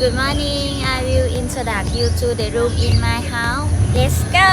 Good morning. I will introduce you to the room in my house. Let's go.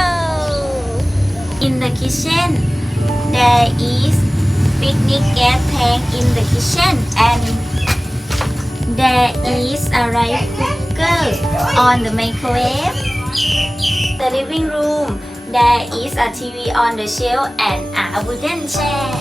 In the kitchen, there is picnic gas tank in the kitchen and there is a rice cooker on the microwave. The living room, there is a TV on the shelf and a wooden chair.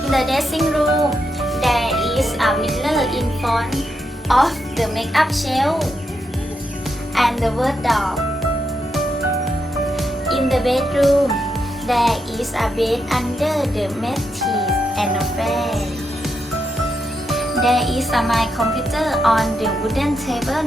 In the dressing room, there is a mirror in front of the makeup shelf and the word doll. In the bedroom, there is a bed under the mattress and a bed. There is a my computer on the wooden table.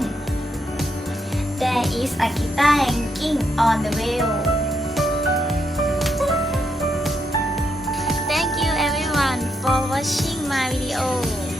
There is a guitar hanging on the wall. Thank you everyone for watching my video.